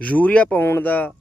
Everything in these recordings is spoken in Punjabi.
ਯੂਰੀਆ ਪਾਉਣ ਦਾ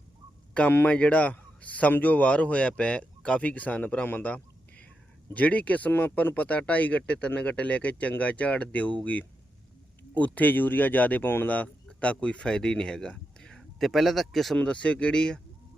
ਕੰਮ ਹੈ ਜਿਹੜਾ ਸਮਝੋ ਬਾਹਰ ਹੋਇਆ ਪਿਆ ਕਾਫੀ ਕਿਸਾਨ ਭਰਾਵਾਂ ਦਾ। ਜਿਹੜੀ ਕਿਸਮ ਆਪਾਂ ਨੂੰ ਪਤਾ 2.5 ਗੱਟੇ 3 ਗੱਟੇ ਲੈ ਕੇ ਚੰਗਾ ਝਾੜ ਦੇਊਗੀ, ਉੱਥੇ ਯੂਰੀਆ ਜ਼ਿਆਦਾ ਪਾਉਣ ਦਾ ਤਾਂ ਕੋਈ ਫਾਇਦਾ ਹੀ ਨਹੀਂ ਹੈਗਾ। ਤੇ ਪਹਿਲਾਂ ਤਾਂ ਕਿਸਮ ਦੱਸਿਓ ਕਿਹੜੀ ਆ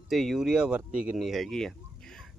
ਤੇ ਯੂਰੀਆ ਵਰਤੀ ਕਿੰਨੀ ਹੈਗੀ ਆ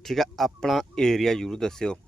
ਠੀਕ ਆ ਆਪਣਾ ਏਰੀਆ ਜ਼ਰੂਰ ਦੱਸਿਓ।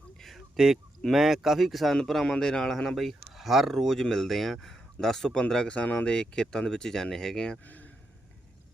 ਤੇ ਮੈਂ ਕਾਫੀ ਕਿਸਾਨ ਭਰਾਵਾਂ ਦੇ ਨਾਲ ਹਨਾ ਬਈ, ਹਰ ਰੋਜ਼ ਮਿਲਦੇ ਆ 10 ਤੋਂ 15 ਕਿਸਾਨਾਂ ਦੇ ਖੇਤਾਂ ਦੇ ਵਿੱਚ ਜਾਂਦੇ ਹੈਗੇ ਆ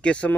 ਕਿਸਮ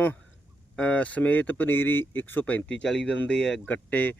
ਸਮੇਤ ਪਨੀਰੀ 135 40 ਦਿੰਦੇ ਆ, ਗੱਟੇ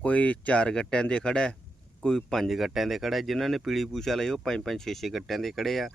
ਕੋਈ 4 ਗੱਟਿਆਂ ਦੇ ਖੜਾ, ਕੋਈ 5 ਗੱਟਿਆਂ ਦੇ ਖੜਾ, ਜਿਨ੍ਹਾਂ ਨੇ ਪੀਲੀ ਪੂਛਾ ਲਈ ਉਹ 5 5 6 6 ਗੱਟਿਆਂ ਦੇ ਖੜੇ ਆ।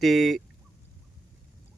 ਤੇ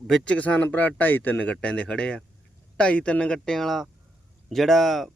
ਵਿੱਚ ਕਿਸਾਨ ਭਰਾ 2.5 3 ਗੱਟਿਆਂ ਦੇ ਖੜੇ ਆ। 2.5 3 ਗੱਟਿਆਂ ਵਾਲਾ ਜਿਹੜਾ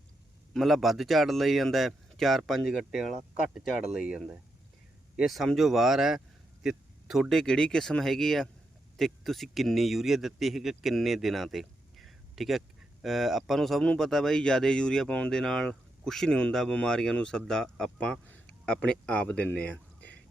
ਮਤਲਬ ਵੱਧ ਝਾੜ ਲਈ ਜਾਂਦਾ ਹੈ 4 5 ਗੱਟਿਆਂ ਵਾਲਾ ਘੱਟ ਝਾੜ ਲਈ ਜਾਂਦਾ ਇਹ ਸਮਝੋ ਬਾਹਰ ਹੈ ਤੇ ਤੁਹਾਡੇ ਕਿਹੜੀ ਕਿਸਮ ਹੈਗੀ ਆ ਤੇ ਤੁਸੀਂ ਕਿੰਨੀ ਯੂਰੀਆ ਦਿੱਤੀ ਹੈਗੀ ਕਿੰਨੇ ਦਿਨਾਂ ਤੇ? ਠੀਕ ਹੈ ਆਪਾਂ ਨੂੰ ਸਭ ਨੂੰ ਪਤਾ ਬਾਈ, ਜ਼ਿਆਦਾ ਯੂਰੀਆ ਪਾਉਣ ਦੇ ਨਾਲ ਕੁਝ ਨਹੀਂ ਹੁੰਦਾ, ਬਿਮਾਰੀਆਂ ਨੂੰ ਸੱਦਾ ਆਪਾਂ ਆਪਣੇ ਆਪ ਦਿੰਨੇ ਆ।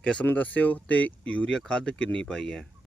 ਕਿਸਮ ਦੱਸਿਓ ਤੇ ਯੂਰੀਆ ਖਾਦ ਕਿੰਨੀ ਪਾਈ ਹੈ?